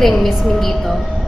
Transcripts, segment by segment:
Failing, Miss Mingito.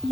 Ang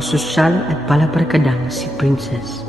sosyal at palabarkadang si Princess.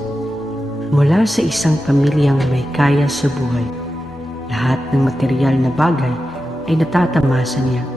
Mula sa isang pamilyang may kaya sa buhay, lahat ng material na bagay ay natatamasa niya.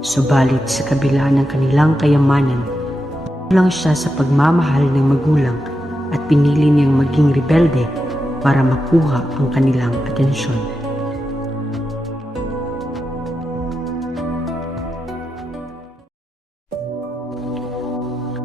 Subalit sa kabila ng kanilang kayamanan, lang siya sa pagmamahal ng magulang at pinili niyang maging rebelde para makuha ang kanilang atensyon.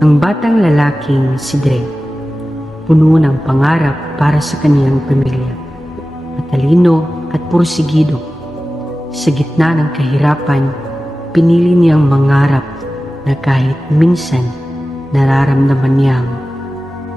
Ang batang lalaking si Dre, puno ng pangarap para sa kaniyang pamilya. Matalino at pursigido. Sa gitna ng kahirapan, pinili niyang mangarap na kahit minsan nararamdaman niyang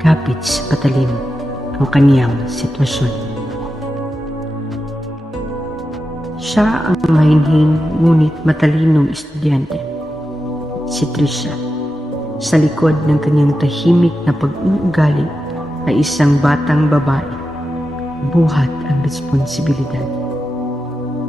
kapit sa patalim ang kaniyang sitwasyon. Siya ang mahinhin ngunit matalinong estudyante. Si Trisha sa likod ng kanyang tahimik na pag-uugali ay isang batang babae. Buhat ang responsibilidad.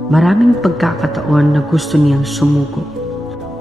Maraming pagkakataon na gusto niyang sumuko.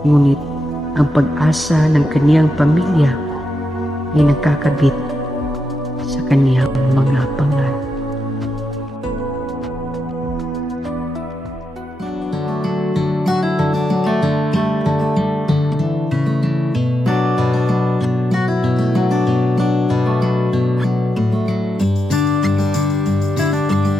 Ngunit ang pag-asa ng kaniyang pamilya ay nagkakabit sa kaniyang mga pangarap.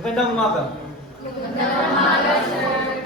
Magandang umaga. Magandang umaga, sir.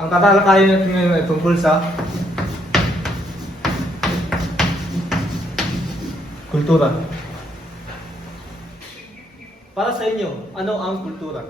Ang tatalakayin natin ngayon ay tungkol sa kultura. Para sa inyo, ano ang kultura?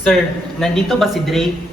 Sir, nandito ba si Dre?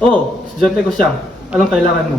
Oh, estudyante ko siya. Anong kailangan mo?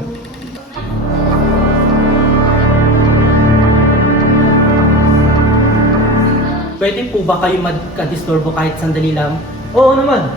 Pwede po ba kayo magka-disturbo kahit sandali lang? Oo naman.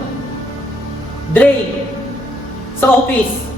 Dre! Sa office!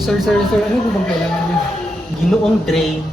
Sir, sir, sir, ano ba bang kailangan niyo? Ginoong Dre,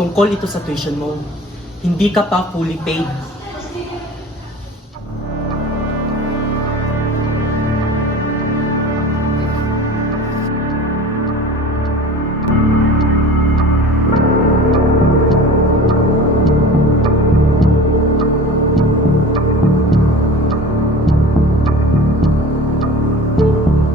tungkol ito sa tuition mo. Hindi ka pa fully paid.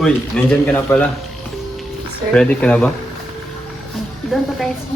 Uy, nandyan ka na pala. Sir, Ready ka na ba? doon pa tayo sa...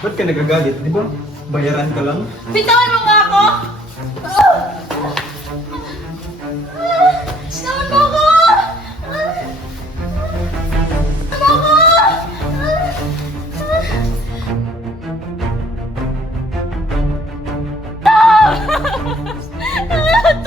Ba't ka nagagalit? Di ba? Bayaran ka lang? Bitawan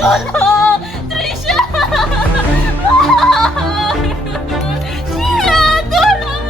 Tulong! Trisha! Sheila! Tulong!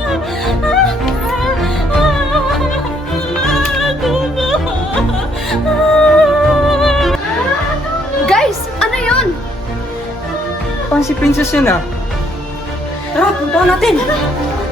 Guys! Ano yun? Parang si Princess yun ah. Tara, punta natin! Paano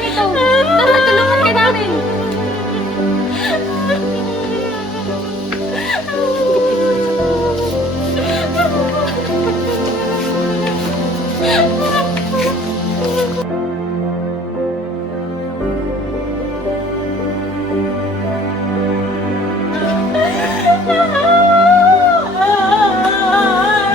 nito?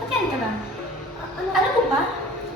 Ba't ka ba? Ano? Alam mo ba?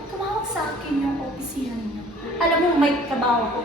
Tumawag sa akin yung opisina niyo. Alam mo, may trabaho ko.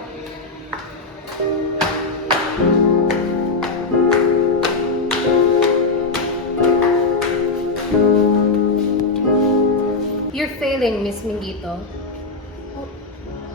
You're failing, Miss Mingito.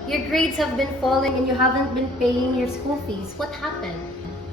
Your grades have been falling and you haven't been paying your school fees. What happened?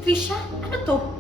Trisha, ano to?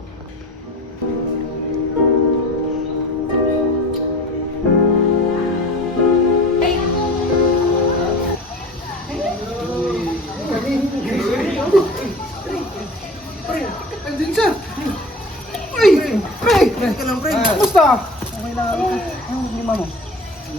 Lima mo?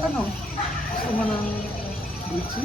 Ano? Gusto mo ng Gucci?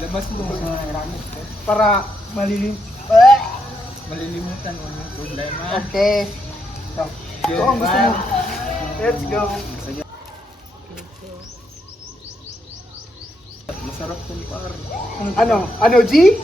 Labas mo sa ramet ko. Para malilim... Malilimutan mo yung problema. Okay. So, ang gusto mo. Let's go. Masarap kung par. Ano? Ano, G?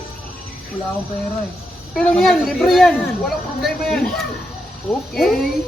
Wala akong pera eh. Pero yan, libre yan. Walang problema yan. Okay.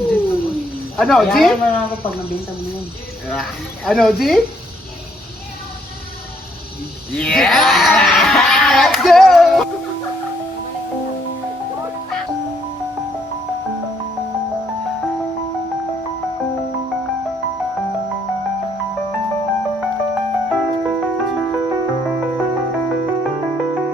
Ano, G? Kaya naman ako pag nabenta mo yun. Ano, G? Yeah! Let's go!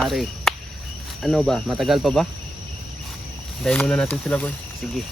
Pare, ano ba? Matagal pa ba? Dahil muna natin sila, boy. Sige.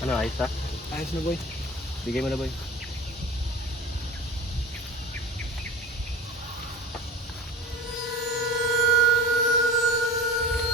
Ano, ayos ha? Ayos na, boy. Bigay mo na, boy.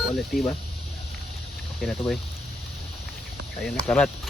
Quality ba? Okay na to, boy. Ayun na, karat.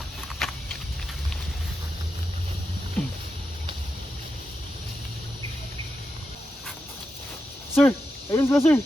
Sir, ayun sila, sir.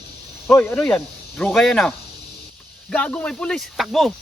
Hoy, ano yan? Droga yan ah! Gago, may pulis. Takbo!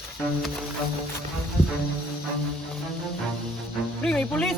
Pre, may pulis.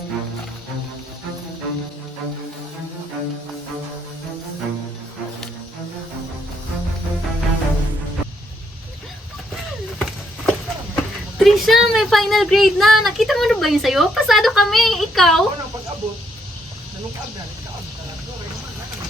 Trisha, may final grade na. Nakita mo na ba yun sa'yo? Pasado kami. Ikaw?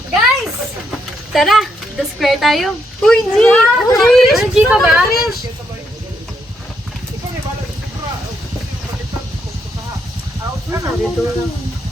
Guys! Tara, the square tayo. Uy, G! Trish! G ka ba?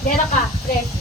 Dera ka, Trish.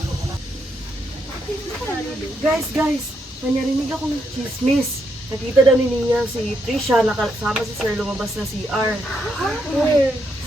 Guys, guys, may narinig ako ng chismis. Nakita daw ni Nia si Trisha nakasama si Sir lumabas na CR.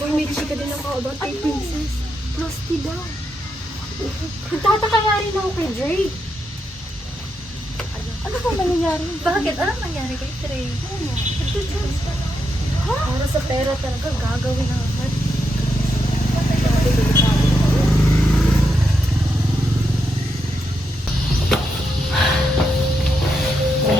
Uy, may kasi ka din ako about kay Princess. Trusty daw. Nagtataka nga rin ako kay Drake. Ano bang nangyayari? Bakit? Ano nangyari kay Drake? Para sa pera talaga, gagawin ang lahat. hindi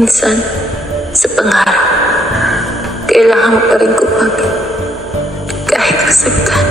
Minsan, sa pangarap, kailangan pa rin kumapit. Kahit masagtan.